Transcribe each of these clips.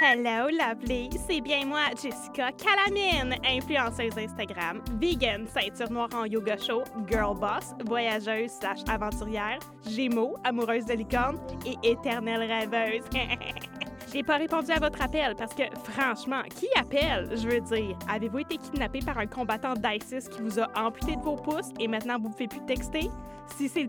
Hello, lovely! C'est bien moi, Jessica Calamine, influenceuse Instagram, vegan, ceinture noire en yoga show, girl boss, voyageuse slash aventurière, gémeaux, amoureuse de licorne et éternelle rêveuse. J'ai pas répondu à votre appel parce que, franchement, qui appelle? Je veux dire, avez-vous été kidnappé par un combattant d'ISIS qui vous a amputé de vos pouces et maintenant vous ne pouvez plus texter? Si c'est le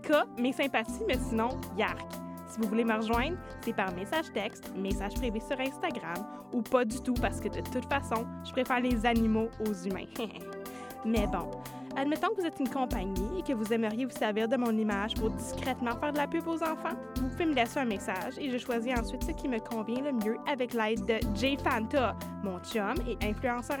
cas, mes sympathies, mais sinon, yark. Si vous voulez me rejoindre, c'est par message texte, message privé sur Instagram ou pas du tout parce que de toute façon, je préfère les animaux aux humains. Mais bon, admettons que vous êtes une compagnie et que vous aimeriez vous servir de mon image pour discrètement faire de la pub aux enfants, vous pouvez me laisser un message et je choisis ensuite ce qui me convient le mieux avec l'aide de Jay Fanta, mon chum et influenceur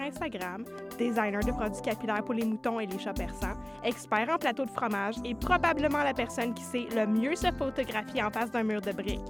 Instagram, designer de produits capillaires pour les moutons et les chats persans, expert en plateau de fromage et probablement la personne qui sait le mieux se photographier en face d'un mur de briques.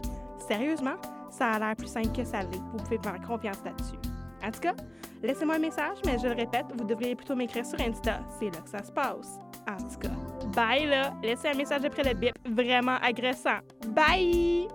Sérieusement, ça a l'air plus simple que ça l'est. Vous pouvez me faire confiance là-dessus. En tout cas, laissez-moi un message, mais je le répète, vous devriez plutôt m'écrire sur Insta. C'est là que ça se passe. En tout cas, bye là! Laissez un message après le bip, vraiment agressant. Bye!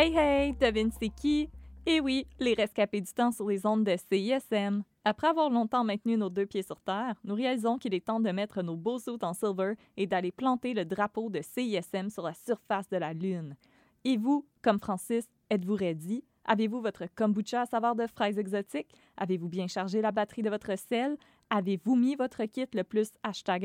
Hey hey, devine c'est qui? Eh oui, les rescapés du temps sur les ondes de CISM. Après avoir longtemps maintenu nos deux pieds sur terre, nous réalisons qu'il est temps de mettre nos beaux sauts en silver et d'aller planter le drapeau de CISM sur la surface de la Lune. Et vous, comme Francis, êtes-vous ready? Avez-vous votre kombucha à saveur de fraises exotiques? Avez-vous bien chargé la batterie de votre sel? Avez-vous mis votre kit le plus hashtag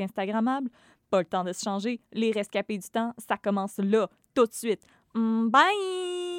Instagrammable? Pas le temps de se changer. Les rescapés du temps, ça commence là, tout de suite. Mm, Bye!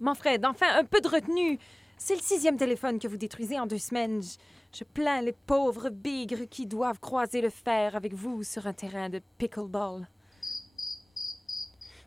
Manfred, enfin un peu de retenue. C'est le sixième téléphone que vous détruisez en deux semaines. Je, je plains les pauvres bigres qui doivent croiser le fer avec vous sur un terrain de pickleball.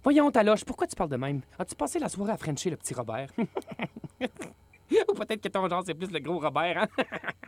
Voyons, Taloche, pourquoi tu parles de même? As-tu passé la soirée à Frencher le petit Robert? Ou peut-être que ton genre, c'est plus le gros Robert, hein?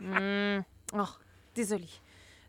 Hmm. Oh, désolé.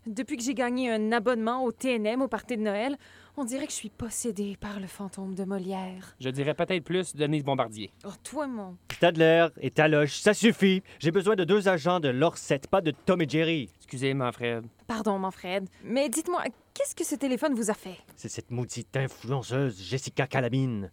Depuis que j'ai gagné un abonnement au TNM au party de Noël, on dirait que je suis possédée par le fantôme de Molière. Je dirais peut-être plus Denise Bombardier. Oh, toi, mon. Stadler et Taloche, ça suffit. J'ai besoin de deux agents de l'Orset, pas de Tom et Jerry. Excusez, Manfred. Pardon, Manfred. Mais dites-moi, qu'est-ce que ce téléphone vous a fait? C'est cette maudite influenceuse, Jessica Calamine.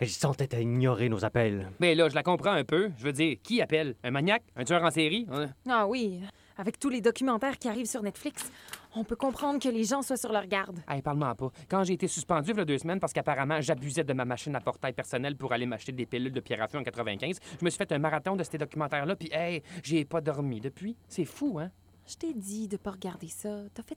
Elle s'entête à ignorer nos appels. Mais là, je la comprends un peu. Je veux dire, qui appelle? Un maniaque? Un tueur en série? Hein? Ah oui, avec tous les documentaires qui arrivent sur Netflix, on peut comprendre que les gens soient sur leur garde. Hey, parle-moi pas. Quand j'ai été suspendu il y a deux semaines parce qu'apparemment j'abusais de ma machine à portail personnel pour aller m'acheter des pilules de pierre à feu en 95, je me suis fait un marathon de ces documentaires-là, puis hey, j'ai pas dormi depuis. C'est fou, hein? Je t'ai dit de pas regarder ça. T'as fait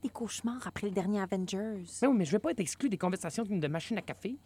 des cauchemars après le dernier Avengers. Mais oui, mais je vais pas être exclu des conversations de machine à café.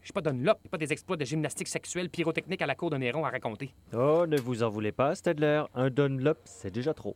Je suis pas Dunlop, pas des exploits de gymnastique sexuelle pyrotechnique à la cour de Néron à raconter. Oh, ne vous en voulez pas, Stadler. Un Dunlop, c'est déjà trop.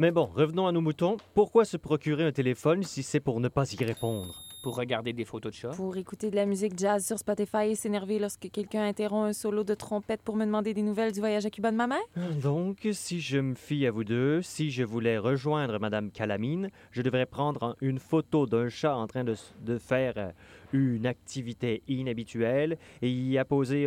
Mais bon, revenons à nos moutons. Pourquoi se procurer un téléphone si c'est pour ne pas y répondre? Pour regarder des photos de chats. Pour écouter de la musique jazz sur Spotify et s'énerver lorsque quelqu'un interrompt un solo de trompette pour me demander des nouvelles du voyage à Cuba de ma mère? Donc, si je me fie à vous deux, si je voulais rejoindre Madame Calamine, je devrais prendre en- une photo d'un chat en train de, de faire euh, une activité inhabituelle et y apposer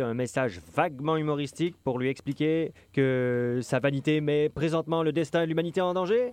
un message vaguement humoristique pour lui expliquer que sa vanité met présentement le destin de l'humanité en danger?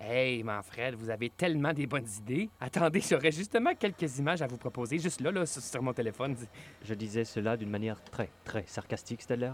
Hey, Manfred, vous avez tellement des bonnes idées. Attendez, j'aurais justement quelques images à vous proposer, juste là, là, sur, mon téléphone. Je disais cela d'une manière très, très sarcastique, Stadler.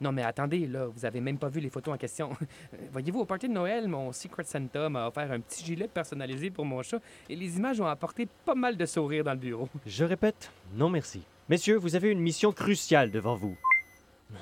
Non, mais attendez, là, vous avez même pas vu les photos en question. Voyez-vous, au party de Noël, mon Secret Santa m'a offert un petit gilet personnalisé pour mon chat et les images ont apporté pas mal de sourires dans le bureau. Je répète, non merci. Messieurs, vous avez une mission cruciale devant vous.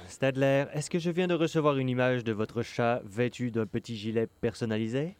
Stadler, est-ce que je viens de recevoir une image de votre chat vêtu d'un petit gilet personnalisé?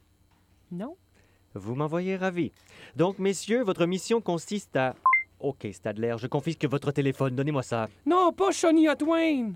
Non? Vous m'envoyez ravi. Donc, messieurs, votre mission consiste à... Ok, Stadler, je confisque votre téléphone, donnez-moi ça. Non, pas Shania Twain!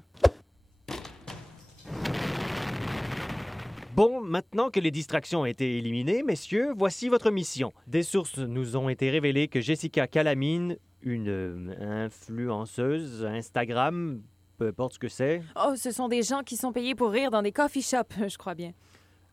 Bon, maintenant que les distractions ont été éliminées, messieurs, voici votre mission. Des sources nous ont été révélées que Jessica Calamine, une euh, influenceuse Instagram, peu importe ce que c'est. Oh, ce sont des gens qui sont payés pour rire dans des coffee shops, je crois bien.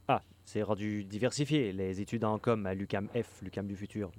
Ah, c'est rendu diversifié, les études en com à l'UCAM F, l'UCAM du futur.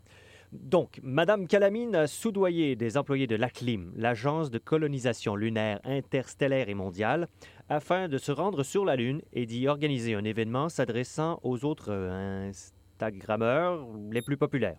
Donc, Madame Calamine a soudoyé des employés de l'ACLIM, l'Agence de colonisation lunaire interstellaire et mondiale, afin de se rendre sur la Lune et d'y organiser un événement s'adressant aux autres euh, Instagrammeurs les plus populaires.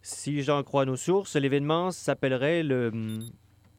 Si j'en crois nos sources, l'événement s'appellerait le hum,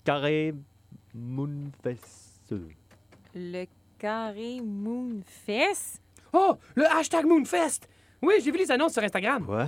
Carré Moonfest. Le carré Moonfest? Oh, le hashtag Moonfest! Oui, j'ai vu les annonces sur Instagram. Quoi?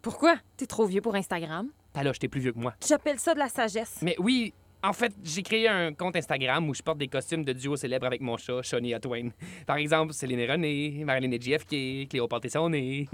Pourquoi? T'es trop vieux pour Instagram? Là, j'étais plus vieux que moi. J'appelle ça de la sagesse. Mais oui, en fait, j'ai créé un compte Instagram où je porte des costumes de duo célèbres avec mon chat, Shania Twain. Par exemple, Céline et René, Marilyn et JFK, Cléopâtre et son nez.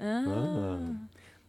Ah.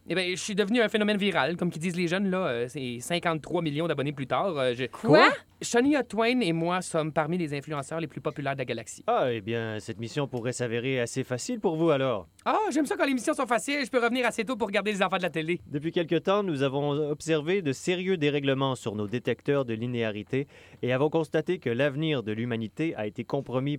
Eh bien, je suis devenu un phénomène viral, comme qu'ils disent les jeunes, là. euh, C'est 53 millions d'abonnés plus tard. euh, je- Quoi? Shania Twain et moi sommes parmi les influenceurs les plus populaires de la galaxie. Ah, eh bien, cette mission pourrait s'avérer assez facile pour vous alors. Ah, j'aime ça quand les missions sont faciles. Je peux revenir assez tôt pour regarder les enfants de la télé. Depuis quelque temps, nous avons observé de sérieux dérèglements sur nos détecteurs de linéarité et avons constaté que l'avenir de l'humanité a été compromis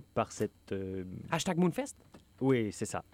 par cette... euh, Hashtag Moonfest? Oui, c'est ça.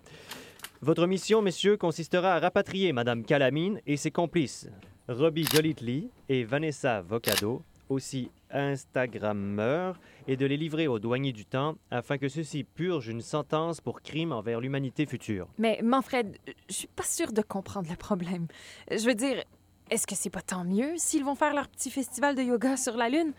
Votre mission, messieurs, consistera à rapatrier Madame Calamine et ses complices, Robbie Golightly et Vanessa Vocado, aussi Instagrammeurs, et de les livrer aux douaniers du temps afin que ceux-ci purgent une sentence pour crime envers l'humanité future. Mais Manfred, je suis pas sûre de comprendre le problème. Je veux dire, est-ce que c'est pas tant mieux s'ils vont faire leur petit festival de yoga sur la Lune?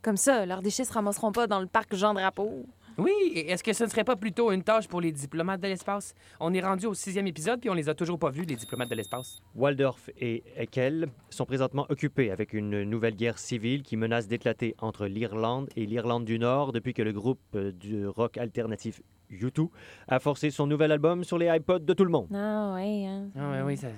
Comme ça, leurs déchets se ramasseront pas dans le parc Jean Drapeau. Oui, est-ce que ce ne serait pas plutôt une tâche pour les diplomates de l'espace? On est rendu au sixième épisode, puis on les a toujours pas vus, les diplomates de l'espace. Waldorf et Eckel sont présentement occupés avec une nouvelle guerre civile qui menace d'éclater entre l'Irlande et l'Irlande du Nord depuis que le groupe du rock alternatif U2 a forcé son nouvel album sur les iPods de tout le monde. Ah ouais, hein. Ah, ouais, oui, ça,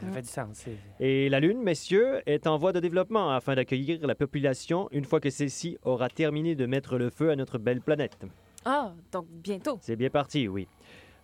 ça fait du sens. c'est- Et la Lune, messieurs, est en voie de développement afin d'accueillir la population une fois que celle-ci aura terminé de mettre le feu à notre belle planète. Ah, donc bientôt. C'est bien parti, oui.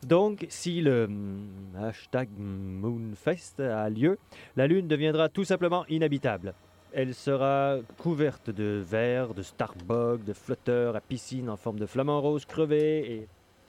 Donc, si le hum, hashtag Moonfest a lieu, la Lune deviendra tout simplement inhabitable. Elle sera couverte de vers, de starbucks, de flotteurs à piscine en forme de flamant rose crevé et,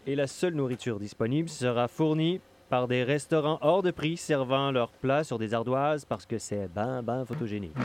et la seule nourriture disponible sera fournie par des restaurants hors de prix servant leurs plats sur des ardoises parce que c'est ben ben photogénique.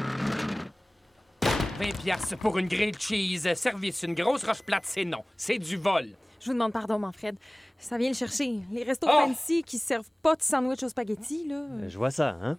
20 piastres pour une grilled cheese. Service, une grosse roche plate, c'est non. C'est du vol. Je vous demande pardon, Manfred. Ça vient le chercher. Les restos Oh! fancy qui servent pas de sandwich aux spaghettis, là. Euh, Je vois ça, hein?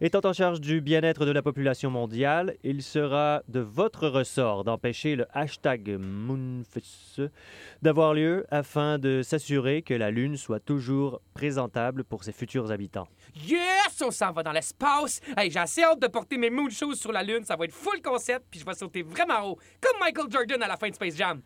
Étant en charge du bien-être de la population mondiale, il sera de votre ressort d'empêcher le hashtag Moonfest d'avoir lieu afin de s'assurer que la Lune soit toujours présentable pour ses futurs habitants. Yes! On s'en va dans l'espace. Hey, j'ai assez hâte de porter mes moon shoes sur la Lune. Ça va être full concept, puis je vais sauter vraiment haut, comme Michael Jordan à la fin de Space Jam.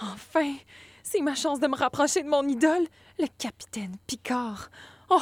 Enfin, c'est ma chance de me rapprocher de mon idole, le capitaine Picard. Oh,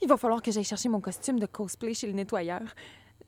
il va falloir que j'aille chercher mon costume de cosplay chez le nettoyeur.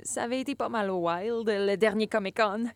Ça avait été pas mal au wild, le dernier Comic-Con.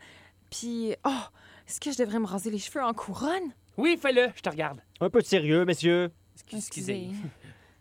Puis, oh, est-ce que je devrais me raser les cheveux en couronne? Oui, fais-le, je te regarde. Un peu de sérieux, messieurs. Excusez.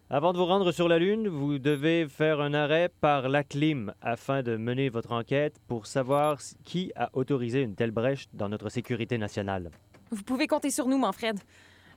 Avant de vous rendre sur la Lune, vous devez faire un arrêt par la clim afin de mener votre enquête pour savoir qui a autorisé une telle brèche dans notre sécurité nationale. Vous pouvez compter sur nous, Manfred.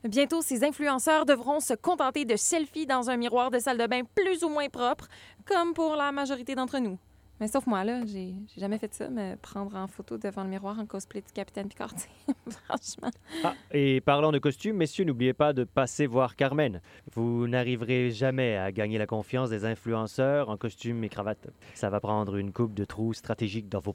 Bientôt, ces influenceurs devront se contenter de selfies dans un miroir de salle de bain plus ou moins propre, comme pour la majorité d'entre nous. Mais sauf moi, là, j'ai j'ai jamais fait ça, me prendre en photo devant le miroir en cosplay du Capitaine Picard, franchement. Ah, et parlant de costumes, messieurs, n'oubliez pas de passer voir Carmen. Vous n'arriverez jamais à gagner la confiance des influenceurs en costume et cravate. Ça va prendre une coupe de trous stratégiques dans vos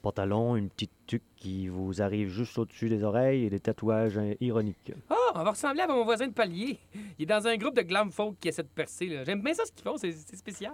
pantalons, une petite tuque qui vous arrive juste au-dessus des oreilles et des tatouages ironiques. Oh, on va ressembler à mon voisin de palier. Il est dans un groupe de glam folk qui essaie de percer. là. J'aime bien ça ce qu'ils font, c'est c'est spécial.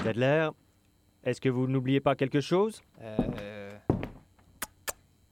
Stadler, est-ce que vous n'oubliez pas quelque chose? Euh...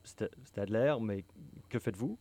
Sta- Stadler, mais que faites-vous?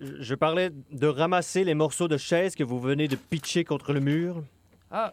Je je parlais de ramasser les morceaux de chaises que vous venez de pitcher contre le mur. Ah,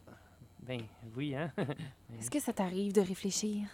ben oui, hein. Est-ce que ça t'arrive de réfléchir?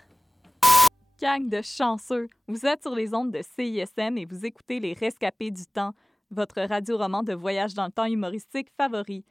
Gang de chanceux! Vous êtes sur les ondes de CISM et vous écoutez Les Rescapés du Temps, votre radio-roman de voyage dans le temps humoristique favori.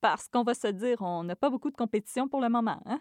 Parce qu'on va se dire, on n'a pas beaucoup de compétition pour le moment. Hein?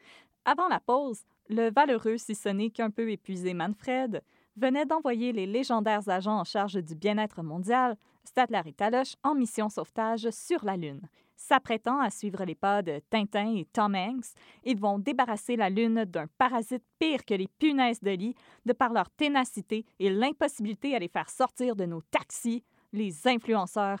Avant la pause, le valeureux, si ce n'est qu'un peu épuisé Manfred, venait d'envoyer les légendaires agents en charge du bien-être mondial, Statler et Taloche, en mission sauvetage sur la Lune. S'apprêtant à suivre les pas de Tintin et Tom Hanks, ils vont débarrasser la Lune d'un parasite pire que les punaises de lit de par leur ténacité et l'impossibilité à les faire sortir de nos taxis, les influenceurs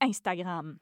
Instagram.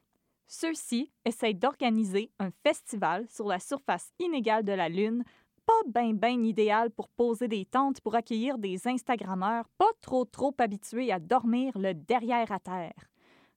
Ceux-ci essayent d'organiser un festival sur la surface inégale de la Lune, pas bien ben idéal pour poser des tentes pour accueillir des Instagrammeurs pas trop trop habitués à dormir le derrière à terre.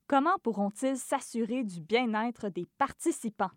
Comment pourront-ils s'assurer du bien-être des participants?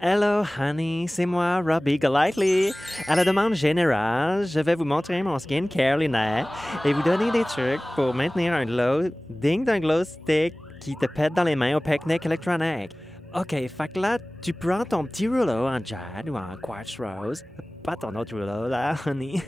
Hello, honey, c'est moi, Robbie Golightly. À la demande générale, je vais vous montrer mon skincare lunaire et vous donner des trucs pour maintenir un glow digne d'un glow stick qui te pète dans les mains au pique-nique électronique. OK, fait là, tu prends ton petit rouleau en jade ou en quartz rose. Pas ton autre rouleau, là, honey.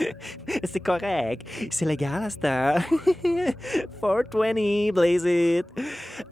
C'est correct. C'est légal à cette heure. 420, blaze it.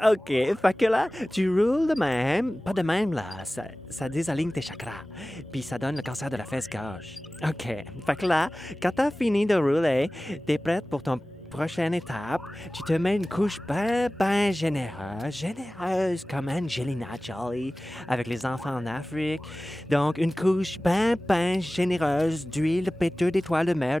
OK, fait là, tu roules de même. Pas de même, là. Ça, ça désaligne tes chakras. Puis ça donne le cancer de la fesse gauche. OK, fait que là, quand t'as fini de rouler, t'es prête pour ton prochaine étape, tu te mets une couche ben, ben généreuse, généreuse comme Angelina Jolie avec les enfants en Afrique. Donc, une couche ben, ben généreuse d'huile péteux d'étoiles de mer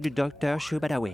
du docteur Shubadawi.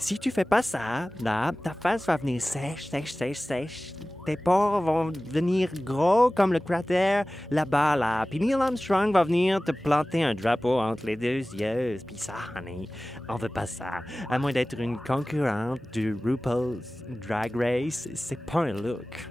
Si tu fais pas ça, là, ta face va venir sèche, sèche, sèche, sèche. Tes pores vont devenir gros comme le cratère là-bas, là. Puis Neil Armstrong va venir te planter un drapeau entre les deux yeux. Puis ça, honey, on veut pas ça. À moins d'être une concurrente du RuPaul's Drag Race, c'est pas un look.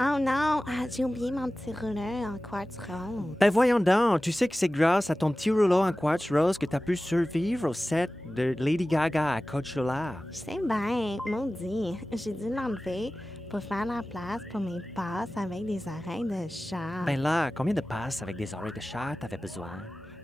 Oh non, ah, j'ai oublié mon petit rouleau en quartz rose. Ben voyons donc, tu sais que c'est grâce à ton petit rouleau en quartz rose que t'as pu survivre au set de Lady Gaga à Coachella. Je sais bien, maudit. J'ai dû l'enlever pour faire la place pour mes passes avec des oreilles de chat. Ben là, combien de passes avec des oreilles de chat t'avais besoin?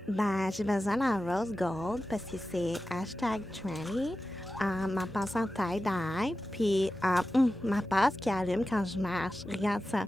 Ben, j'ai besoin d'un rose gold parce que c'est hashtag trendy. Euh, ma passe en taille dye, puis euh, hum, ma passe qui allume quand je marche. Regarde ça.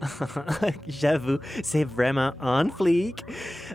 J'avoue, c'est vraiment on fleek.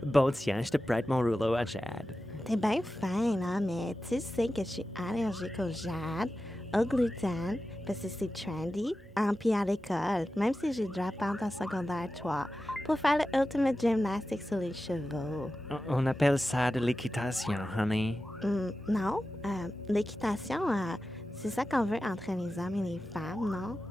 Bon, tiens, je te prête mon rouleau à jade. T'es bien fin, là, mais tu sais que je suis allergique au jade, au gluten, parce que c'est trendy, hein, puis à l'école, même si j'ai drop out en secondaire 3, pour faire le ultimate gymnastique sur les chevaux. On appelle ça de l'équitation, honey. Hum, non, euh, l'équitation, euh, c'est ça qu'on veut entre les hommes et les femmes, non?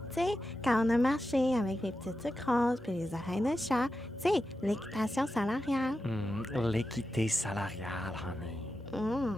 Tu sais, quand on a marché avec les petites roses puis les oreilles de chat, tu sais, l'équitation salariale. Hmm, L'équité salariale, honey. Hum.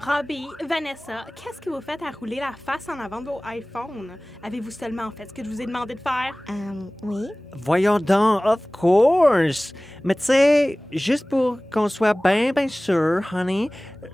Robbie, Vanessa, qu'est-ce que vous faites à rouler la face en avant de vos iPhones? Avez-vous seulement fait ce que je vous ai demandé de faire? Euh, oui, Voyons donc, of course. Mais tu sais, juste pour qu'on soit bien, bien sûr, honey,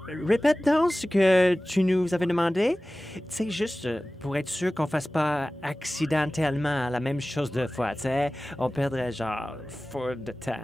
répète donc ce que tu nous avais demandé. Tu sais, juste euh, pour être sûr qu'on fasse pas accidentellement la même chose deux fois, tu sais. On perdrait genre fort de temps.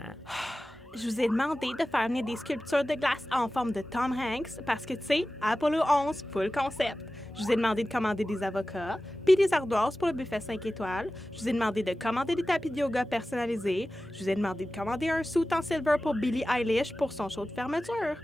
Je vous ai demandé de faire venir des sculptures de glace en forme de Tom Hanks parce que, tu sais, Apollo 11, full concept. Je vous ai demandé de commander des avocats, puis des ardoises pour le buffet 5 étoiles. Je vous ai demandé de commander des tapis de yoga personnalisés. Je vous ai demandé de commander un suit en silver pour Billie Eilish pour son show de fermeture.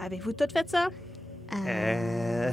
Avez-vous tout fait ça? Euh...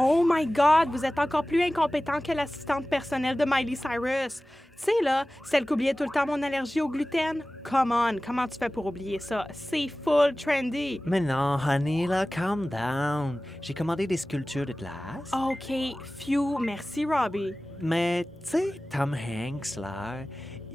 Oh my God, vous êtes encore plus incompétent que l'assistante personnelle de Miley Cyrus. Tu sais, là, celle qui oubliait tout le temps mon allergie au gluten. Come on, comment tu fais pour oublier ça? C'est full trendy. Mais non, honey, là, calm down. J'ai commandé des sculptures de glace. OK, phew, merci Robbie. Mais, tu sais, Tom Hanks, là,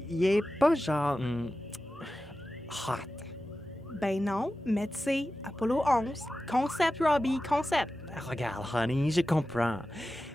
il est pas genre. hmm, hot. Ben non, mais tu sais, Apollo 11, concept Robbie, concept. Regarde, honey, je comprends.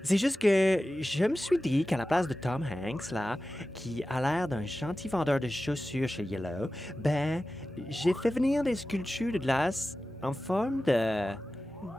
C'est juste que je me suis dit qu'à la place de Tom Hanks, là, qui a l'air d'un gentil vendeur de chaussures chez Yellow, ben, j'ai fait venir des sculptures de glace en forme de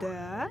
De...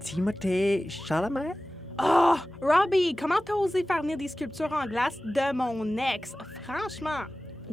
Timothée Chalamet. Oh, Robbie, comment t'as osé faire venir des sculptures en glace de mon ex? Franchement.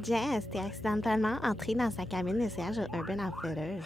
Jess, t'es accidentellement entrée dans sa cabine de siège au Urban Outfitters.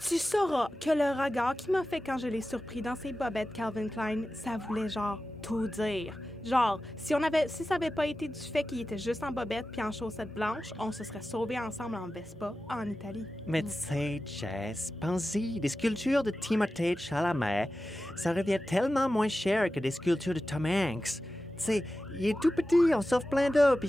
Tu sauras que le regard qu'il m'a fait quand je l'ai surpris dans ses bobettes Calvin Klein, ça voulait genre tout dire. Genre, si on avait, si ça avait pas été du fait qu'il était juste en bobette puis en chaussettes blanches, on se serait sauvés ensemble en Vespa en Italie. Mais tu sais, Jess, pensez, des sculptures de Timothée Chalamet, ça revient tellement moins cher que des sculptures de Tom Hanks. Tu sais, il est tout petit, on sauve plein d'eau, puis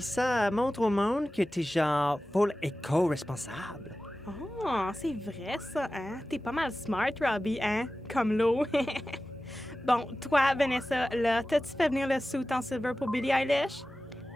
ça montre au monde que t'es genre full éco-responsable. Oh, c'est vrai ça, hein? T'es pas mal smart, Robbie, hein? Comme l'eau. bon, toi, Vanessa, là, t'as-tu fait venir le suit en silver pour Billie Eilish?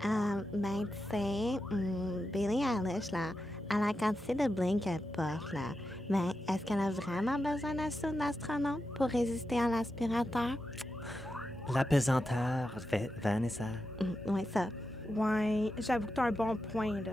Euh, ben, tu sais, hum, Billie Eilish, là, à la quantité de bling qu'elle porte, là, ben, est-ce qu'elle a vraiment besoin d'un suit d'astronaute pour résister à l'aspirateur? La pesanteur, Va- Vanessa. Hum, oui, ça. Ouais, j'avoue que t'as un bon point, là.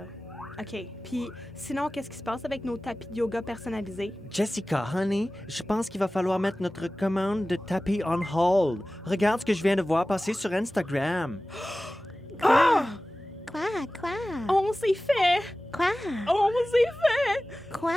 OK. Puis, sinon, qu'est-ce qui se passe avec nos tapis de yoga personnalisés? Jessica, honey, je pense qu'il va falloir mettre notre commande de tapis on hold. Regarde ce que je viens de voir passer sur Instagram. Ah! Quoi? Quoi? On s'est fait! Quoi? On s'est fait! Quoi?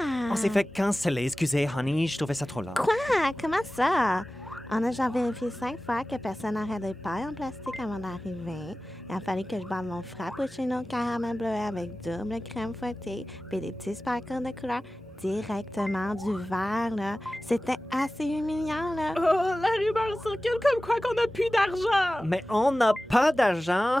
On s'est fait canceller, excusez, honey, je trouvais ça trop long. Quoi? Comment ça? On a genre vérifié cinq fois que personne n'aurait des pailles en plastique avant d'arriver? Il a fallu que je boive mon frappuccino caramel bleu avec double crème fouettée puis des petits sparkles de couleur directement du verre, là. C'était assez humiliant, là. Oh, la rumeur circule comme quoi qu'on a plus d'argent! Mais on n'a pas d'argent,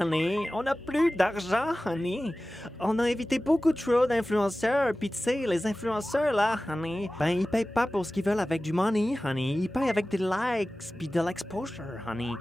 honey. On n'a plus d'argent, honey. On a invité beaucoup trop d'influenceurs. Puis tu sais, les influenceurs, là, honey, ben ils payent pas pour ce qu'ils veulent avec du money, honey. Ils payent avec des likes, puis de l'exposure, honey.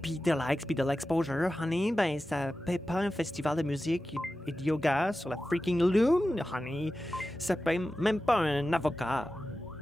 Puis des likes, puis de l'exposure, honey, ben ça paye pas un festival de musique et de yoga sur la freaking lune, honey. Ça paye même pas un avocat.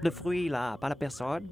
Le fruit, là, pas la personne.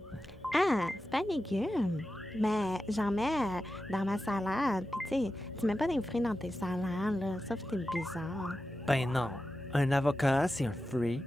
Ah, c'est pas légume. Mais j'en mets euh, dans ma salade. Puis tu sais, tu mets pas des fruits dans tes salades, là. Sauf que t'es bizarre. Ben non. Un avocat, c'est un fruit.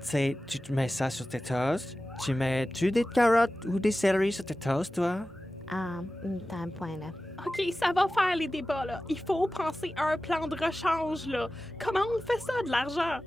Tu sais, tu te mets ça sur tes toasts. Tu mets-tu des carottes ou des céleris sur tes toasts, toi? Ah, hum, t'as un point, là. OK, ça va faire les débats, là. Il faut penser à un plan de rechange, là. Comment on fait ça, de l'argent?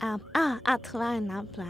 Ah, ah, à trouver un emploi.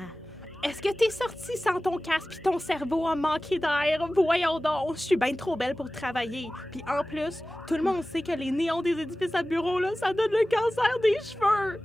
Est-ce que t'es sorti sans ton casque puis ton cerveau a manqué d'air? Voyons donc, je suis bien trop belle pour travailler. Puis en plus, tout le monde sait que les néons des édifices à bureau, là, ça donne le cancer des cheveux.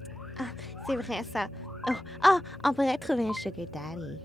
C'est vrai, ça. Oh, ah, on pourrait trouver un sugar daddy.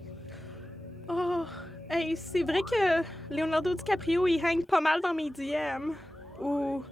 Oh, hey, c'est vrai que Leonardo DiCaprio, il hang pas mal dans mes DM. Ou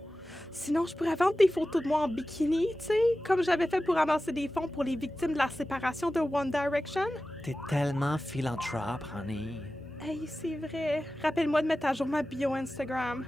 sinon, je pourrais vendre des photos de moi en bikini, tu sais, comme j'avais fait pour amasser des fonds pour les victimes de la séparation de One Direction. T'es tellement philanthrope, honey. Hey, c'est vrai. Rappelle-moi de mettre à jour ma bio Instagram.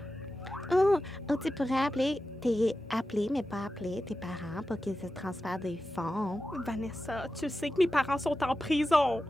Oh, oh, tu pourrais appeler, t'es appelé, mais pas appeler tes parents pour qu'ils te transfèrent des fonds. Vanessa, tu sais que mes parents sont en prison.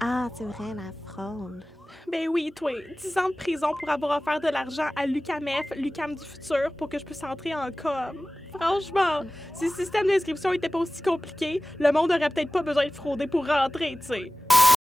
Ah, c'est vrai, la fraude. Ben oui, toi, 10 ans de prison pour avoir offert de l'argent à l'UCAMF, l'UCAM du futur, pour que je puisse entrer en com. Franchement, si le système d'inscription était pas aussi compliqué, le monde aurait peut-être pas besoin de frauder pour rentrer, tu sais.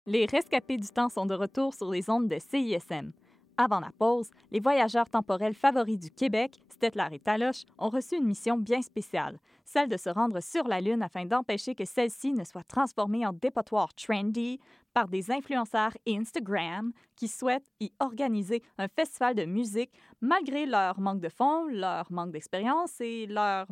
Les rescapés du temps sont de retour sur les ondes de CISM. Avant la pause, les voyageurs temporels favoris du Québec, Stetler et Taloche, ont reçu une mission bien spéciale, celle de se rendre sur la Lune afin d'empêcher que celle-ci ne soit transformée en dépotoir trendy par des influenceurs Instagram qui souhaitent y organiser un festival de musique malgré leur manque de fonds, leur manque d'expérience et leur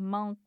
manque,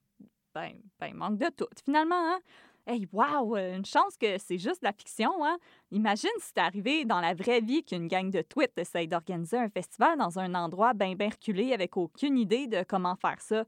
ben, ben, manque de tout. Finalement, hein? Hey, wow! Une chance que c'est juste de la fiction, hein? Imagine si c'est arrivé dans la vraie vie qu'une gang de tweets essaye d'organiser un festival dans un endroit bien bien reculé avec aucune idée de comment faire ça.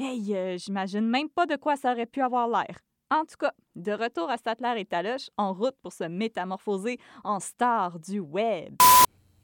Hey, euh, j'imagine même pas de quoi ça aurait pu avoir l'air. En tout cas, de retour à Statler et Taloche, en route pour se métamorphoser en star du web.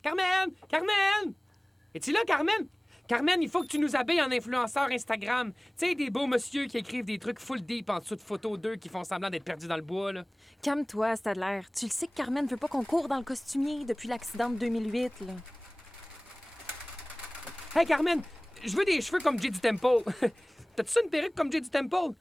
Carmen! Carmen! Es-tu là, Carmen? Carmen, il faut que tu nous habilles en influenceur Instagram. Tu sais, des beaux monsieur qui écrivent des trucs full deep en dessous de photos d'eux qui font semblant d'être perdus dans le bois, là. Calme-toi, Stadler. Tu le sais que Carmen veut pas qu'on court dans le costumier depuis l'accident de 2008, là. Hey, Carmen, je veux des cheveux comme du Temple. T'as-tu ça une perruque comme du Temple?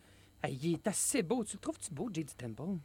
Hey, il est assez beau. Tu le trouves-tu beau, du Temple?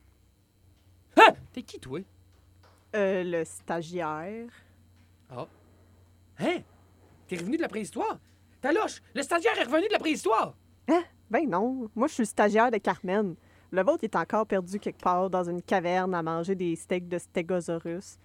Ah! T'es qui, toi? Euh, le stagiaire. Hein? T'es revenu de la préhistoire? Taloche, le stagiaire est revenu de la préhistoire! Ben non, moi je suis le stagiaire de Carmen. Le vôtre est encore perdu quelque part dans une caverne à manger des steaks de stégosaurus.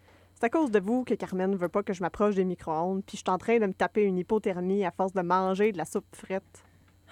C'est à cause de vous que Carmen veut pas que je m'approche des micro-ondes, puis je suis en train de me taper une hypothermie à force de manger de la soupe frite.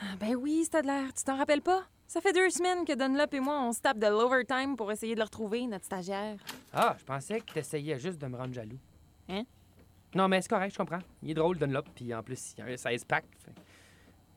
Ah, Ben oui, Stadler, tu t'en rappelles pas? Ça fait deux semaines que Dunlop et moi, on se tape de l'overtime pour essayer de le retrouver, notre stagiaire. Ah, je pensais que t'essayais juste de me rendre jaloux. Hein? Non, mais c'est correct, je comprends. Il est drôle, Dunlop, puis en plus, il y a un 16-pack. fait-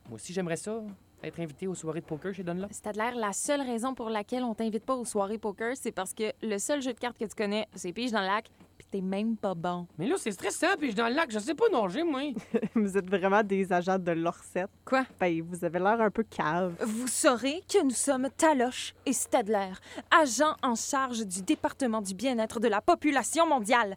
Moi aussi, j'aimerais ça, être invité aux soirées de poker chez Dunlop. Stadler, la seule raison pour laquelle on t'invite pas aux soirées poker, c'est parce que le seul jeu de cartes que tu connais, c'est Pige dans le lac, t'es même pas bon. Mais là, c'est stressant, puis je suis dans le lac, je sais pas nager, moi. vous êtes vraiment des agents de l'Orset. Quoi? Ben, vous avez l'air un peu cave. Vous saurez que nous sommes Taloche et Stadler, agents en charge du département du bien-être de la population mondiale.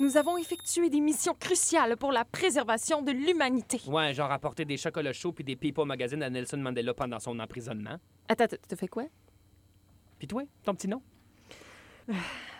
Nous avons effectué des missions cruciales pour la préservation de l'humanité. Ouais, genre apporter des chocolats chauds puis des People Magazine à Nelson Mandela pendant son emprisonnement. Attends, t'as t'as fait quoi? Puis toi, ton petit nom?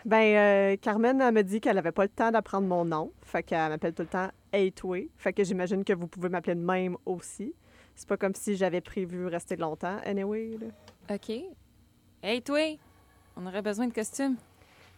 Ben, euh, Carmen, elle me dit qu'elle avait pas le temps d'apprendre mon nom. Fait qu'elle m'appelle tout le temps Eightway. Fait que j'imagine que vous pouvez m'appeler de même aussi. C'est pas comme si j'avais prévu rester longtemps, anyway. là. OK. Toi, on aurait besoin de costumes.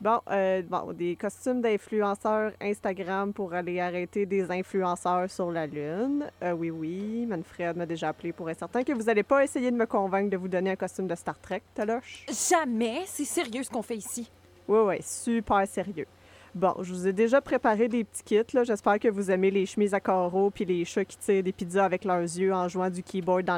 Bon, euh, bon, des costumes d'influenceurs Instagram pour aller arrêter des influenceurs sur la Lune. Euh, oui, oui, Manfred m'a déjà appelé pour être certain que vous n'allez pas essayer de me convaincre de vous donner un costume de Star Trek, Taloche. Jamais, c'est sérieux ce qu'on fait ici. Oui, oui, super sérieux. Bon, je vous ai déjà préparé des petits kits. là. J'espère que vous aimez les chemises à carreaux puis les chats qui tirent des pizzas avec leurs yeux en jouant du keyboard dans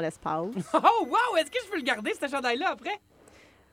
l'espace. Oh, wow! Est-ce que je peux le garder, ce chandail-là, après?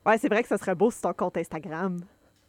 Ouais, c'est vrai que ça serait beau sur ton compte Instagram.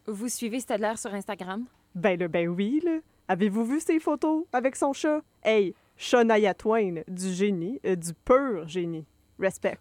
Vous suivez Stadler sur Instagram? Ben là, ben oui, là. Avez-vous vu ses photos avec son chat? Hey, Shania Twain, du génie, euh, du pur génie. Respect.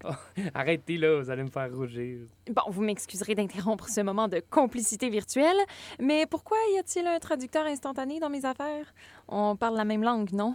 Arrêtez, là, vous allez me faire rougir. Bon, vous m'excuserez d'interrompre ce moment de complicité virtuelle, mais pourquoi y a-t-il un traducteur instantané dans mes affaires? On parle la même langue, non?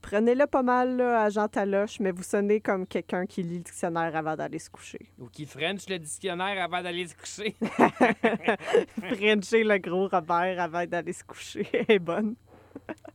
Prenez-le pas mal, là, agent Taloche, mais vous sonnez comme quelqu'un qui lit le dictionnaire avant d'aller se coucher. Ou qui French le dictionnaire avant d'aller se coucher. Frencher le gros Robert avant d'aller se coucher. Est bonne.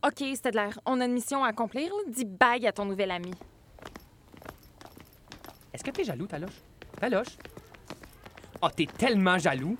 OK, Stadler, on a une mission à accomplir. Dis bye à ton nouvel ami. Est-ce que t'es jaloux, Taloche? Taloche? Oh, t'es tellement jaloux!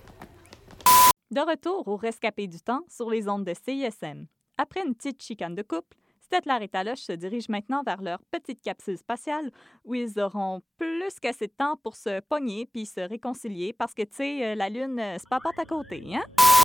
De retour au rescapé du temps sur les ondes de CISM. Après une petite chicane de couple, Stettler et Taloche se dirigent maintenant vers leur petite capsule spatiale où ils auront plus qu'assez de temps pour se pogner puis se réconcilier parce que, tu sais, euh, la Lune, euh, c'est pas porte à côté, hein?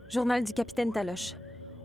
Journal du capitaine Taloche.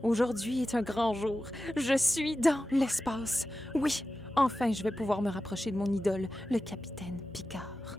Aujourd'hui est un grand jour. Je suis dans l'espace. Oui, enfin je vais pouvoir me rapprocher de mon idole, le capitaine Picard.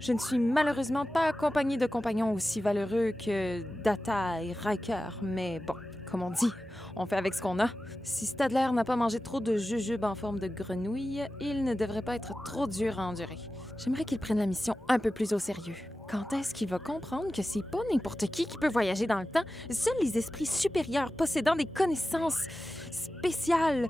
Je ne suis malheureusement pas accompagnée de compagnons aussi valeureux que Data et Riker, mais bon, comme on dit, on fait avec ce qu'on a. Si Stadler n'a pas mangé trop de jujubes en forme de grenouille, il ne devrait pas être trop dur à endurer. J'aimerais qu'il prenne la mission un peu plus au sérieux. Quand est-ce qu'il va comprendre que c'est pas n'importe qui qui peut voyager dans le temps? Seuls les esprits supérieurs possédant des connaissances spéciales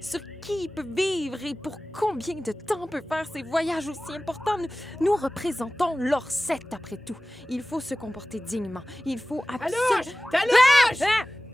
sur qui il peut vivre et pour combien de temps peut faire ces voyages aussi importants. Nous, nous représentons l'Orset après tout. Il faut se comporter dignement. Il faut absolument...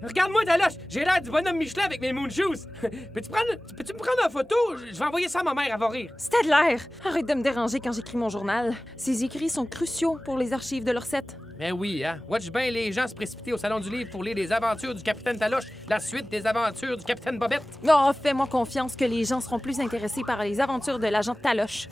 Regarde-moi, Taloche! J'ai l'air du bonhomme Michelin avec mes moon shoes! Peux-tu prendre... Peux-tu me prendre en photo? Je vais envoyer ça à ma mère, elle va rire. Stadler! Arrête de me déranger quand j'écris mon journal. Ces écrits sont cruciaux pour les archives de l'Orset. Ben oui, hein? Watch bien les gens se précipiter au Salon du Livre pour lire les aventures du capitaine Taloche, la suite des aventures du capitaine Bobette. Oh, fais-moi confiance que les gens seront plus intéressés par les aventures de l'agent Taloche.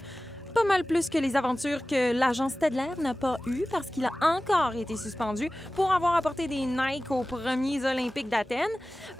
Pas mal plus que les aventures que l'agent Stedler n'a pas eues parce qu'il a encore été suspendu pour avoir apporté des Nike aux premiers Olympiques d'Athènes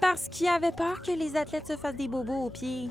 parce qu'il avait peur que les athlètes se fassent des bobos aux pieds.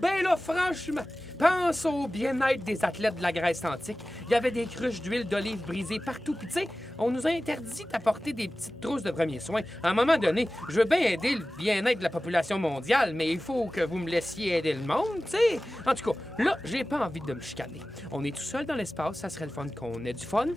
Ben là, franchement, pense au bien-être des athlètes de la Grèce antique. Il y avait des cruches d'huile d'olive brisées partout. Puis tu sais, on nous a interdit d'apporter des petites trousses de premiers soins. À un moment donné, je veux bien aider le bien-être de la population mondiale, mais il faut que vous me laissiez aider le monde, tu sais. En tout cas, là, j'ai pas envie de me chicaner. On est tout seul dans l'espace, ça serait le fun qu'on ait du fun.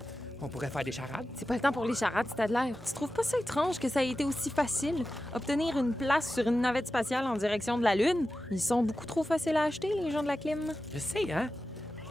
On pourrait faire des charades. C'est pas le temps pour les charades, Stadler. Tu trouves pas ça étrange que ça ait été aussi facile? Obtenir une place sur une navette spatiale en direction de la Lune? Ils sont beaucoup trop faciles à acheter, les gens de la clim. Je sais, hein?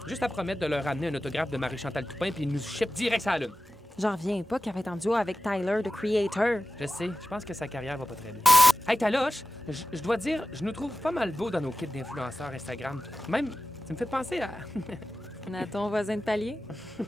Juste à promettre de leur ramener un autographe de Marie-Chantal Toupin, puis ils nous ship direct sur la Lune. J'en reviens pas qu'elle va être en duo avec Tyler, the Creator. Je sais, je pense que sa carrière va pas très bien. Hey, Taloche, je je dois dire, je nous trouve pas mal beaux dans nos kits d'influenceurs Instagram. Même, ça me fait penser à. À ton voisin de palier?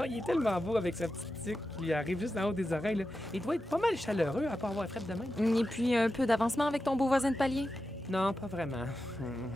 Oh, il est tellement beau avec sa petite tuque qui arrive juste en haut des oreilles. là. Il doit être pas mal chaleureux à pas avoir fret de main. Et puis un peu d'avancement avec ton beau voisin de palier? Non, pas vraiment. Hmm.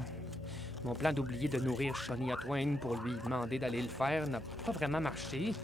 Mon plan d'oublier de nourrir Shania Twain pour lui demander d'aller le faire n'a pas vraiment marché.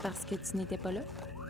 Parce que tu n'étais pas là?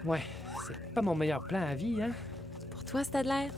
Ouais, c'est pas mon meilleur plan à vie, hein? Pour toi, Stadler,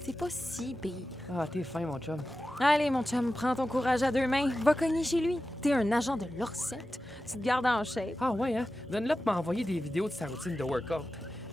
c'est pas si pire. Ah, t'es fin, mon chum. Allez, mon chum, prends ton courage à deux mains. Va cogner chez lui. T'es un agent de l'Orsette. Tu te gardes en shape. Ah ouais, hein? Dunlop m'a envoyé des vidéos de sa routine de workout.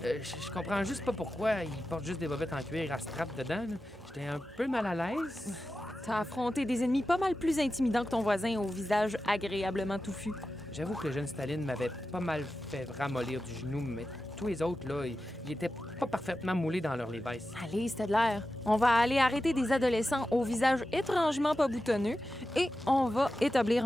Euh, je comprends juste pas pourquoi il porte juste des bobettes en cuir à strap dedans. J'étais un peu mal à l'aise. T'as affronté des ennemis pas mal plus intimidants que ton voisin au visage agréablement touffu. J'avoue que le jeune Staline m'avait pas mal fait ramollir du genou, mais tous les autres, là, ils, étaient pas parfaitement moulés dans leur Levi's. Allez, Stadler, on va aller arrêter des adolescents au visage étrangement pas boutonneux et on va établir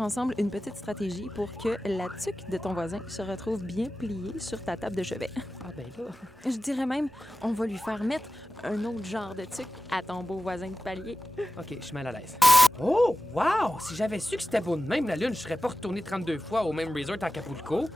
ensemble une petite stratégie pour que la tuque de ton voisin se retrouve bien pliée sur ta table de chevet. Ah ben là... Je dirais même, on va lui faire mettre un autre genre de tuque à ton beau voisin de palier. OK, je suis mal à l'aise. Oh, wow! Si j'avais su que c'était beau de même, la Lune, je serais pas retourné 32 fois au même resort à Acapulco.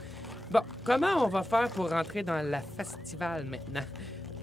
Bon, comment on va faire pour rentrer dans la festival maintenant?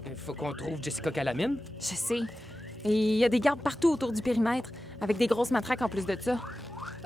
Il faut qu'on trouve Jessica Calamine. Je sais. Et il y a des gardes partout autour du périmètre, avec des grosses matraques en plus de ça.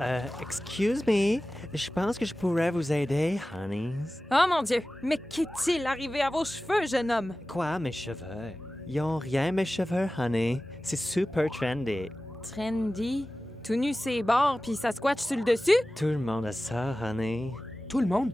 Euh, excuse me, je pense que je pourrais vous aider, honeys. Oh mon Dieu! Mais qu'est-il arrivé à vos cheveux, jeune homme? Quoi, mes cheveux? Ils ont rien, mes cheveux, honey. C'est super trendy. Trendy, tout nu ses bords, puis ça squatte sur le dessus? Tout le monde a ça, honey. Tout le monde?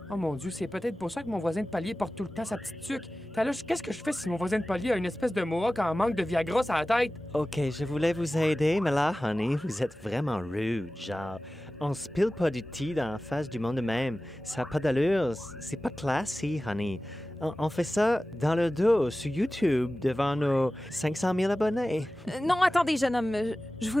Oh mon Dieu, c'est peut-être pour ça que mon voisin de palier porte tout le temps sa petite tuque. T'as là, qu'est-ce que je fais si mon voisin de palier a une espèce de mohawk en manque de Viagra à la tête? Ok, je voulais vous aider, mais là, honey, vous êtes vraiment rude. Genre, on spille pas du thé dans la face du monde de même. Ça n'a pas d'allure. C'est pas classy, honey. On, on fait ça dans le dos, sur YouTube, devant nos 500 000 abonnés. Euh, non, attendez, jeune homme, je vous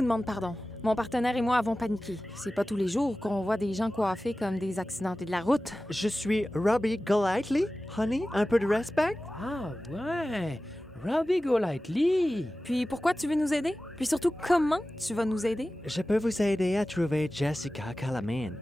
demande pardon. Mon partenaire et moi avons paniqué. C'est pas tous les jours qu'on voit des gens coiffés comme des accidentés de la route. Je suis Robbie Golightly. Honey, un peu de respect? Ah ouais! Robbie Golightly! Puis pourquoi tu veux nous aider? Puis surtout, comment tu vas nous aider? Je peux vous aider à trouver Jessica Calamine.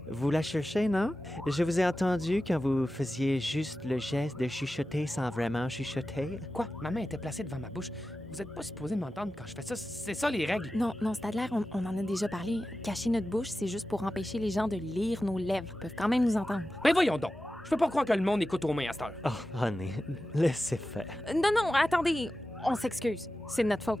Vous la cherchez, non? Je vous ai entendu quand vous faisiez juste le geste de chuchoter sans vraiment chuchoter. Quoi? Ma main était placée devant ma bouche. Vous êtes pas supposé m'entendre quand je fais ça. C'est ça les règles. Non, non, Stadler, on, on en a déjà parlé. Cacher notre bouche, c'est juste pour empêcher les gens de lire nos lèvres. Ils peuvent quand même nous entendre. Mais voyons donc! Je peux pas croire que le monde écoute aux mains à cette heure. Oh, honey, laissez faire. Euh, Non, non, attendez. On s'excuse. C'est de notre faute.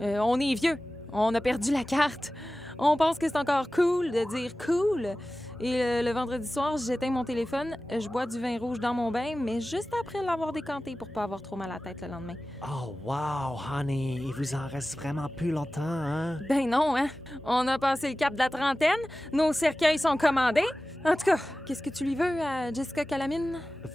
Euh, on est vieux. On a perdu la carte. On pense que c'est encore cool de dire cool. Et euh, le vendredi soir, j'éteins mon téléphone, je bois du vin rouge dans mon bain, mais juste après l'avoir décanté pour pas avoir trop mal à la tête le lendemain. Oh, wow, honey, il vous en reste vraiment plus longtemps, hein? Ben non, hein? On a passé le cap de la trentaine, nos cercueils sont commandés. En tout cas, qu'est-ce que tu lui veux à Jessica Calamine?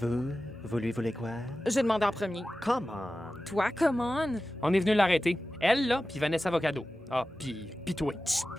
Vous, vous lui voulez quoi? J'ai demandé en premier. Come on. Toi, come on? On est venu l'arrêter. Elle, là, puis Vanessa Avocado. Ah, puis puis toi.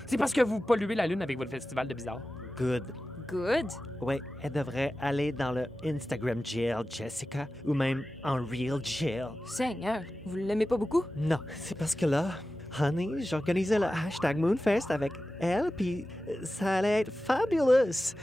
C'est parce que vous polluez la lune avec votre festival de bizarre. Good. Good? Oui, elle devrait aller dans le Instagram jail, Jessica, ou même en real jail. Seigneur, vous l'aimez pas beaucoup? Non, c'est parce que là, honey, j'organisais le hashtag Moonfest avec elle, puis euh, ça allait être fabulous.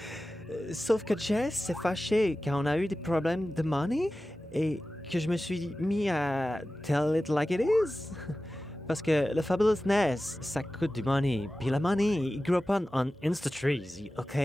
Euh, Sauf que Jess s'est fâchée quand on a eu des problèmes de money et que je me suis mis à tell it like it is. Parce que le fabulousness, ça coûte du money. Puis le money, il grow pas en Insta trees, OK?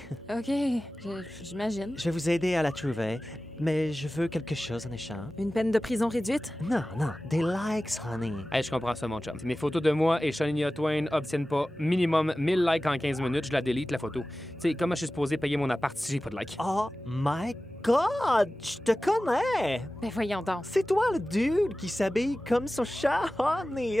OK, je- j'imagine. Je vais vous aider à la trouver, mais je veux quelque chose en échange. Une peine de prison réduite? Non, non, des likes, honey. Hey, je comprends ça, mon chum. Si mes photos de moi et Shania Twain obtiennent pas minimum 1000 likes en 15 minutes, je la délite, la photo. Tu sais, comment je suis supposé payer mon appart si j'ai pas de likes? Oh my god, je te connais! Ben voyons donc. C'est toi le dude qui s'habille comme son chat, honey!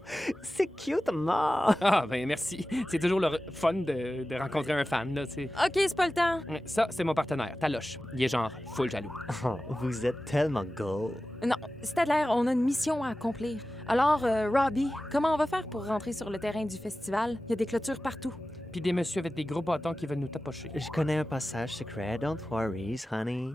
C'est cute, ma! Ah, ben merci. C'est toujours le fun de, de rencontrer un fan, là, tu sais. OK, c'est pas le temps. Ça, c'est mon partenaire, Taloche. Il est genre full jaloux. Oh, vous êtes tellement go. Non, Stadler, on a une mission à accomplir. Alors, euh, Robbie, comment on va faire pour rentrer sur le terrain du festival? Il y a des clôtures partout. Puis des messieurs avec des gros bâtons qui veulent nous tapocher. Je connais un passage secret, don't worry, honey.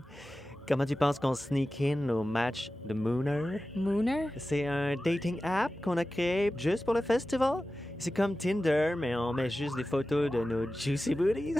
Comment tu penses qu'on sneak in au match de Mooner? Mooner? C'est un dating app qu'on a créé juste pour le festival. C'est comme Tinder, mais on met juste des photos de nos juicy booties.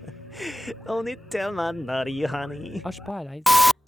on est tellement naughty, honey. Ah, je suis pas à l'aise.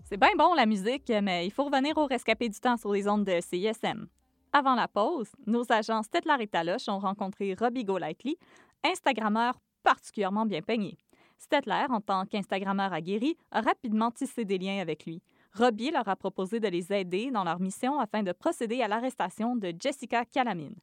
C'est bien bon la musique, mais il faut revenir au rescapé du temps sur les ondes de CISM. Avant la pause, nos agents Stetlar et Taloche ont rencontré Robbie Golightly, Instagrammeur particulièrement bien peigné. Stetler, en tant qu'Instagrammeur aguerri, a rapidement tissé des liens avec lui. Robbie leur a proposé de les aider dans leur mission afin de procéder à l'arrestation de Jessica Calamine.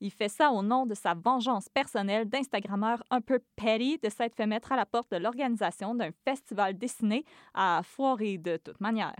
Il fait ça au nom de sa vengeance personnelle d'Instagrammeur un peu petty de s'être fait mettre à la porte de l'organisation d'un festival destiné à foirer de toute manière.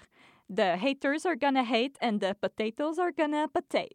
The haters are gonna hate and the potatoes are gonna potate.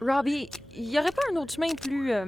Robbie, y aurait pas un autre chemin plus euh,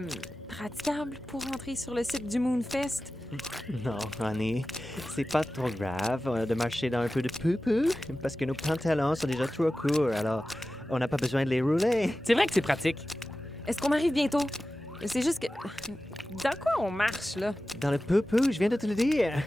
praticable pour entrer sur le site du Moonfest? Non, honey, c'est pas trop grave de marcher dans un peu de poupou parce que nos pantalons sont déjà trop courts, alors on n'a pas besoin de les rouler. C'est vrai que c'est pratique. Est-ce qu'on arrive bientôt? C'est juste que. Dans quoi on marche, là? Dans le poupou, je viens de te le dire.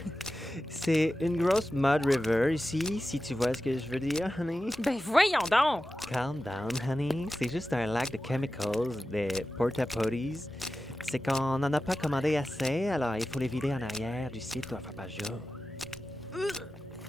C'est une grosse mud river ici, si tu vois ce que je veux dire, honey. Ben voyons donc! Calm down, honey. C'est juste un lac de chemicals, des porta potties. C'est qu'on n'en a pas commandé assez, alors il faut les vider en arrière du site au Fabajo.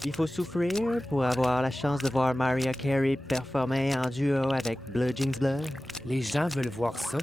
Il faut souffrir pour avoir la chance de voir Mariah Carey performer en duo avec Blue Jeans Bleu. Les gens veulent voir ça.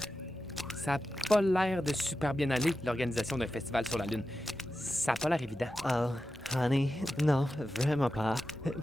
Ça a pas l'air de super bien aller, l'organisation d'un festival sur la Lune. Ça a pas l'air évident. Oh, honey, non, vraiment pas.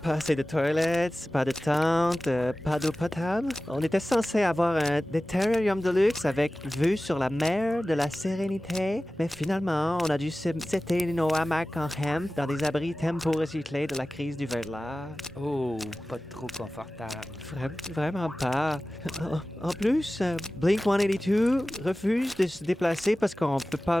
Pas assez de toilettes, pas de tente, euh, pas d'eau potable. On était censé avoir un des terrarium de luxe avec vue sur la mer de la Sérénité, mais finalement, on a dû se- setter nos hamacs en hemp dans des abris tempo recyclés de la crise du verglas. Oh, pas trop confortable. Vra- vraiment pas. En- En plus, euh, Blink 182 refuse de se déplacer parce qu'on peut pas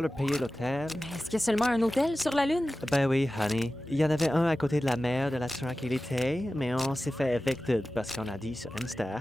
leur payer l'hôtel. Mais est-ce qu'il y a seulement un hôtel sur la Lune? Ben oui, honey. Il y en avait un à côté de la mer de la tranquillité, mais on s'est fait evicted parce qu'on a dit sur Insta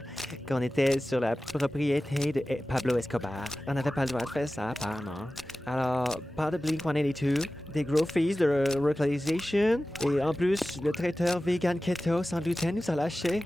qu'on était sur la propriété de Pablo Escobar. On n'avait pas le droit de faire ça, apparemment. Alors, pas de Blink 182, des gros fees de re- localisation, et en plus, le traiteur vegan keto sans gluten nous a lâchés.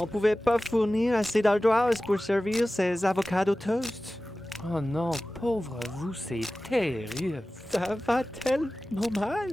On pouvait pas fournir assez d'ardoise pour servir ces avocado toast. Oh non, pauvre vous, c'est terrible. Ça va tellement mal.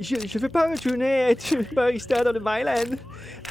Je, je veux pas retourner être barista dans le Myland.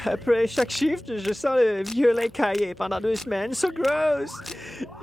Après chaque shift, je sens le violet caillé pendant deux semaines. So gross.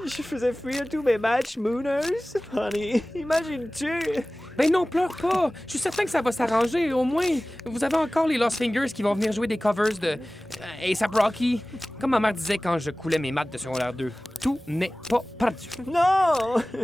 Je faisais fuir tous mes matchs Mooners. Honey, imagines-tu? Ben non, pleure pas. Je suis certain que ça va s'arranger. Au moins, vous avez encore les Lost Fingers qui vont venir jouer des covers de euh, A$AP Rocky. Comme ma mère disait quand je coulais mes maths de secondaire 2, tout n'est pas perdu. Non!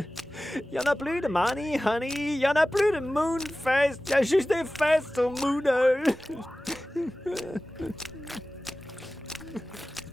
Il y en a plus de money, honey. Il y en a plus de Moonfest. Il y a juste des festes au Mooners.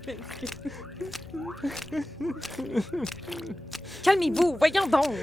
Calmez-vous, voyons donc!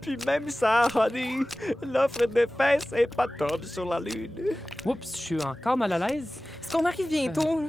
Puis même ça, honey, l'offre de fesses est pas top sur la lune. Oups, je suis encore mal à l'aise. Est-ce qu'on arrive bientôt?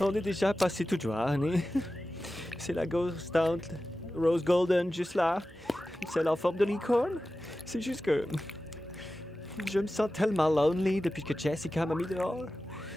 On est déjà passé tout droit, honey. C'est la Ghost Stout Rose Golden juste là. C'est en forme de licorne. C'est juste que je me sens tellement lonely depuis que Jessica m'a mis dehors.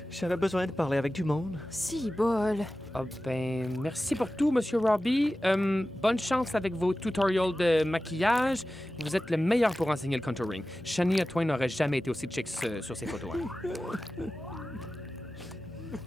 J'avais besoin de parler avec du monde. Si, bol. Ah ben, merci pour tout, Monsieur Robbie. Euh, bonne chance avec vos tutorials de maquillage. Vous êtes le meilleur pour enseigner le contouring. Shania Twain n'aurait jamais été aussi chic euh, sur ses photos. hein.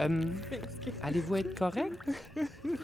Euh, Allez-vous être correct?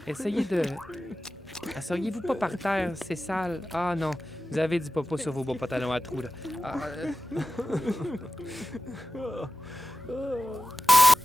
Essayez de... Asseyez-vous pas par terre, c'est sale. Ah non, vous avez du popo sur vos beaux pantalons à trous, là. Ah, euh,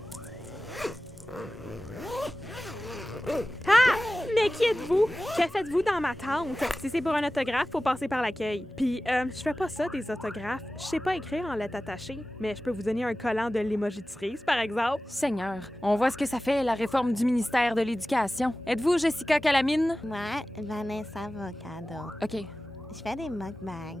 Ah! Mais qui êtes-vous? Que faites-vous dans ma tente? Si c'est pour un autographe, faut passer par l'accueil. Puis, euh, je fais pas ça, des autographes. Je sais pas écrire en lettres attachées, mais je peux vous donner un collant de l'émoji de cerise, par exemple. Seigneur, on voit ce que ça fait, la réforme du ministère de l'Éducation. Êtes-vous Jessica Calamine? Moi, Vanessa Avocado. OK. Je fais des mukbangs.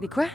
Des quoi?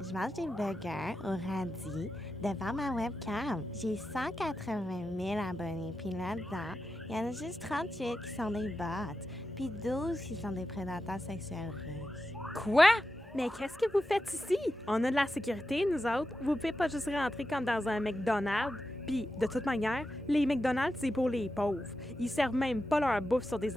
Je mange des burgers au radis devant ma webcam. J'ai 180 000 abonnés, puis là-dedans, il y en a juste 38 qui sont des bots, puis 12 qui sont des prédateurs sexuels russes. Quoi? Mais qu'est-ce que vous faites ici? On a de la sécurité, nous autres. Vous pouvez pas juste rentrer comme dans un McDonald's. Puis, de toute manière, les McDonald's, c'est pour les pauvres. Ils servent même pas leur bouffe sur des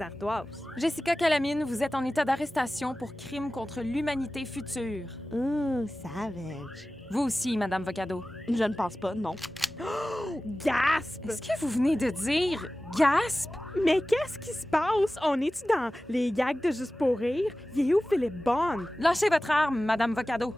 ardoises. Jessica Calamine, vous êtes en état d'arrestation pour crime contre l'humanité future. Ouh, savage. Vous aussi, Madame Vocado. Je ne pense pas, non. Gasp! Est-ce que vous venez de dire gasp? Mais qu'est-ce qui se passe? On est-tu dans les gags de Juste pour rire? Il est où Philippe Bond? Lâchez votre arme, Madame Vocado.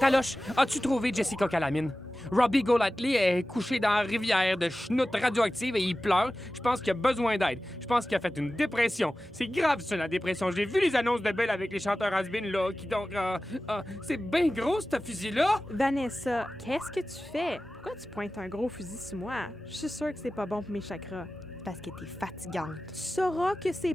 Taloche, as-tu trouvé Jessica Calamine? Robbie Golightly est couché dans la rivière de chenoutes radioactives et il pleure. Je pense qu'il a besoin d'aide. Je pense qu'il a fait une dépression. C'est grave, ça, la dépression. J'ai vu les annonces de Belle avec les chanteurs has là, qui donc... ah, ah, c'est bien gros, ce fusil-là! Vanessa, qu'est-ce que tu fais? Pourquoi tu pointes un gros fusil sur moi? Je suis sûre que c'est pas bon pour mes chakras. Parce que t'es fatigante. Tu sauras que c'est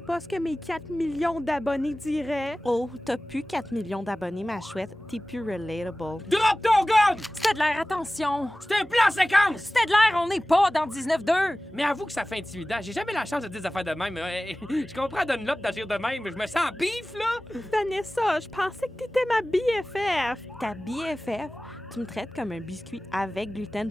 pas ce que mes 4 millions d'abonnés diraient. Oh, t'as plus 4 millions d'abonnés, ma chouette. T'es plus relatable. Drop ton gun! C'était de l'air, attention. C'est un plan séquence! C'était de l'air, on n'est pas dans 19-2. Mais avoue que ça fait intimidant. J'ai jamais la chance de dire des affaires de même. Euh, Je comprends Dunlop d'agir de même, mais je me sens pif, là! Vanessa, je pensais que t'étais ma BFF. Ta BFF, tu me traites comme un biscuit avec gluten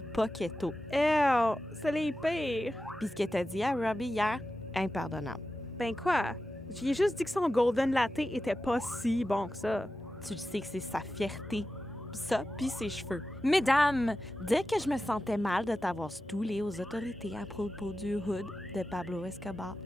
pas keto. Ew, c'est les pires. Puis ce que t'as dit à Robbie hier, impardonnable. Ben quoi? J'ai juste dit que son Golden Latte était pas si bon que ça. Tu le sais que c'est sa fierté. Ça, puis ses cheveux. Mesdames, Dire que je me sentais mal de t'avoir stoulé aux autorités à propos du hood de Pablo Escobar.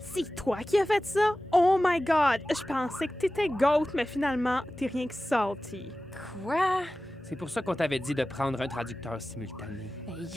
C'est toi qui as fait ça? Oh my god! Je pensais que t'étais goat, mais finalement, t'es rien que salty. quoi? C'est pour ça qu'on t'avait dit de prendre un traducteur simultané. Hey.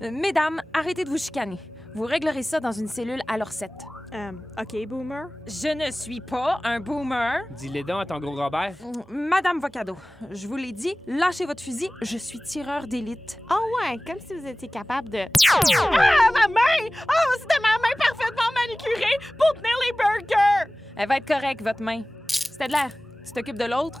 Euh, Mesdames, arrêtez de vous chicaner. Vous réglerez ça dans une cellule à l'Orsette. Euh, OK, boomer. Je ne suis pas un boomer. Dis-les donc à ton gros Robert. Madame Vocado, je vous l'ai dit, lâchez votre fusil, je suis tireur d'élite. Oh ouais, comme si vous étiez capable de... Ah, ma main! Oh, c'était ma main parfaitement manicurée pour tenir les burgers! Elle va être correcte, votre main. C'était de l'air. Tu t'occupes de l'autre?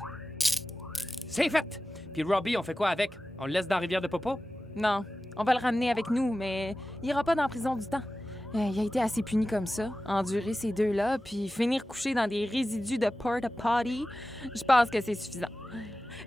C'est fait! Puis Robbie, on fait quoi avec? On le laisse dans la rivière de Popo? Non. On va le ramener avec nous, mais il ira pas dans la prison du temps. Euh, Il a été assez puni comme ça, endurer ces deux-là, puis finir couché dans des résidus de porta potty. Je pense que c'est suffisant.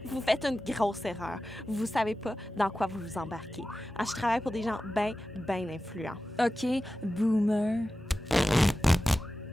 Vous faites une grosse erreur. Vous savez pas dans quoi vous vous embarquez. Ah, je travaille pour des gens bien, bien influents. OK, boomer.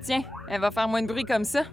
Tiens, elle va faire moins de bruit comme ça.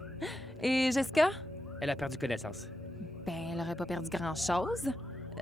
Et Jessica? Elle a perdu connaissance. Ben, elle aurait pas perdu grand-chose.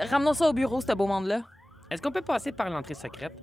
Ramenons ça au bureau, ce beau monde-là. Est-ce qu'on peut passer par l'entrée secrète?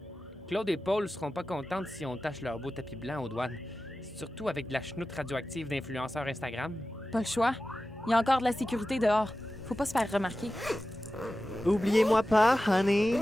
Claude et Paul seront pas contentes si on tâche leur beau tapis blanc aux douanes. Surtout avec de la chenoute radioactive d'influenceurs Instagram. Pas le choix. Il y a encore de la sécurité dehors. Faut pas se faire remarquer. Oubliez-moi pas, honey.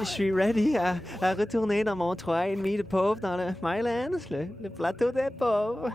Je suis ready à, à retourner dans mon 3,5 de pauvre dans le Mylands, le, le plateau des pauvres.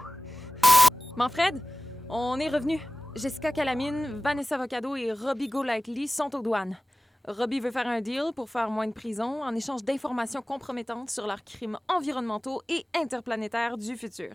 Manfred, on est revenu. Jessica Calamine, Vanessa Vocado et Robbie Golightly sont aux douanes. Robbie veut faire un deal pour faire moins de prison en échange d'informations compromettantes sur leurs crimes environnementaux et interplanétaires du futur.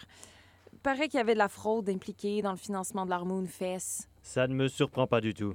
Paraît qu'il y avait de la fraude impliquée dans le financement de leur Moonfest. Ça ne me surprend pas du tout.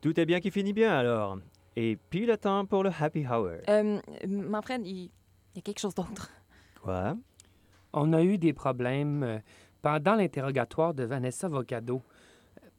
Tout est bien qui finit bien alors. Et puis le temps pour le happy hour. Euh, Manfred, il il y a quelque chose d'autre. Quoi? On a eu des problèmes euh, pendant l'interrogatoire de Vanessa Vocado.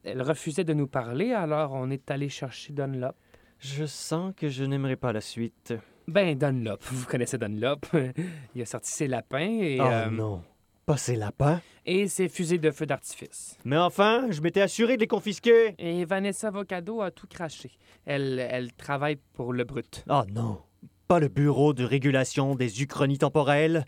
Elle refusait de nous parler, alors on est allé chercher Dunlop. Je sens que je n'aimerais pas la suite. Ben, Dunlop, vous connaissez Dunlop. Il a sorti ses lapins et, oh euh, non, pas ces lapins? et ses fusées de feu d'artifice. Mais enfin, je m'étais assuré de les confisquer. Et Vanessa Vocado a tout craché. Elle, elle travaille pour le brut. Oh non, pas le bureau de régulation des uchronies temporelles.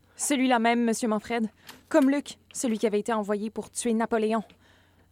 Celui-là même, Monsieur Manfred. Comme Luc, celui qui avait été envoyé pour tuer Napoléon.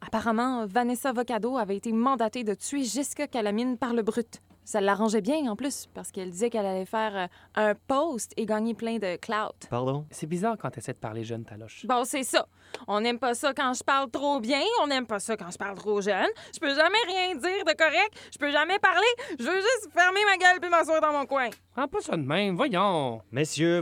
Apparemment, Vanessa Vocado avait été mandatée de tuer Jessica Calamine par le brut. Ça l'arrangeait bien en plus, parce qu'elle disait qu'elle allait faire euh, un post et gagner plein de clout. Pardon? C'est bizarre quand t'essaies de parler jeune, Taloche. Bon, c'est ça. On n'aime pas ça quand je parle trop bien, on n'aime pas ça quand je parle trop jeune. Je peux jamais rien dire de correct, je peux jamais parler, je veux juste fermer ma gueule puis m'asseoir dans mon coin. Prends pas ça de même, voyons. Messieurs,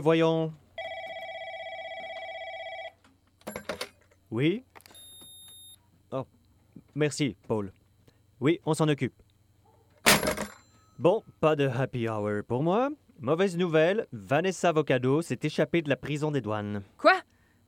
voyons. Oui? Merci, Paul. Oui, on s'en occupe. Bon, pas de happy hour pour moi. Mauvaise nouvelle, Vanessa Vocado s'est échappée de la prison des douanes. Quoi?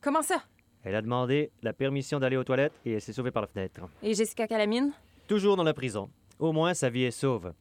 Comment ça? Elle a demandé la permission d'aller aux toilettes et elle s'est sauvée par la fenêtre. Et Jessica Calamine? Toujours dans la prison. Au moins, sa vie est sauve.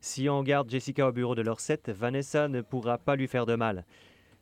Si on garde Jessica au bureau de Lorset, Vanessa ne pourra pas lui faire de mal.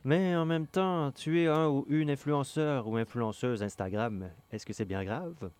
Mais en même temps, tuer un ou une influenceur ou influenceuse Instagram, est-ce que c'est bien grave?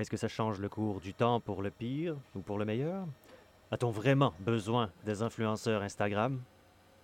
Est-ce que ça change le cours du temps pour le pire ou pour le meilleur? A-t-on vraiment besoin des influenceurs Instagram?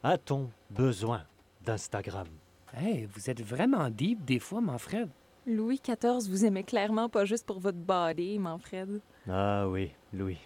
A-t-on besoin d'Instagram? Hey, vous êtes vraiment deep des fois, Manfred. Louis XIV vous aimait clairement pas juste pour votre body, Manfred. Ah oui, Louis.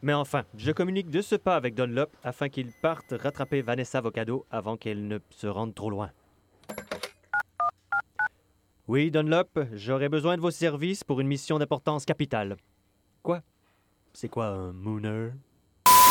Mais enfin, je communique de ce pas avec Dunlop afin qu'il parte rattraper Vanessa Vocado avant qu'elle ne se rende trop loin. Oui, Dunlop, j'aurais besoin de vos services pour une mission d'importance capitale. Quoi? C'est quoi un mooner?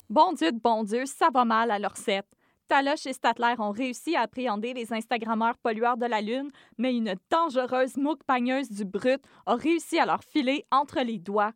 Bon Dieu de bon Dieu, ça va mal à leur set. Taloche et Statler ont réussi à appréhender les Instagrammeurs pollueurs de la Lune, mais une dangereuse mouque pagneuse du brut a réussi à leur filer entre les doigts.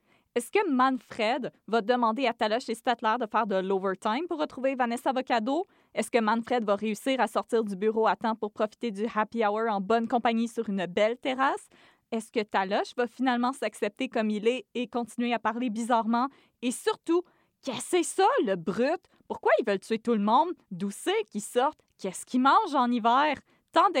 Est-ce que Manfred va demander à Taloche et Statler de faire de l'overtime pour retrouver Vanessa Avocado? Est-ce que Manfred va réussir à sortir du bureau à temps pour profiter du happy hour en bonne compagnie sur une belle terrasse? Est-ce que Taloche va finalement s'accepter comme il est et continuer à parler bizarrement? Et surtout, qu'est-ce que c'est ça, le brut? Pourquoi ils veulent tuer tout le monde? D'où c'est qu'ils sortent? Qu'est-ce qu'ils mangent en hiver? Tant de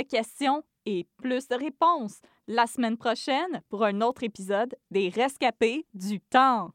questions et plus de réponses la semaine prochaine pour un autre épisode des Rescapés du temps.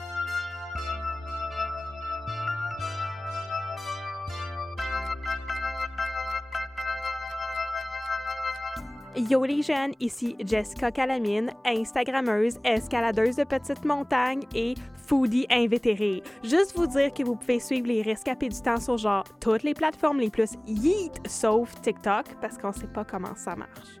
Yo les jeunes, ici Jessica Calamine, Instagrammeuse, escaladeuse de petites montagnes et foodie invétérée. Juste vous dire que vous pouvez suivre les rescapés du temps sur genre toutes les plateformes les plus yeet sauf TikTok parce qu'on sait pas comment ça marche.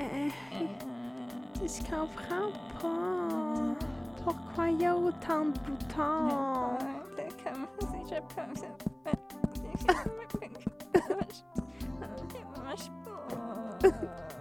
Euh, je comprends pas. Pourquoi il y a autant de boutons?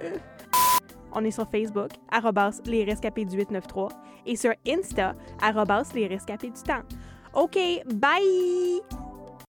On est sur Facebook, arrobas les rescapés du 893, et sur Insta, arrobas les rescapés du temps. OK, bye!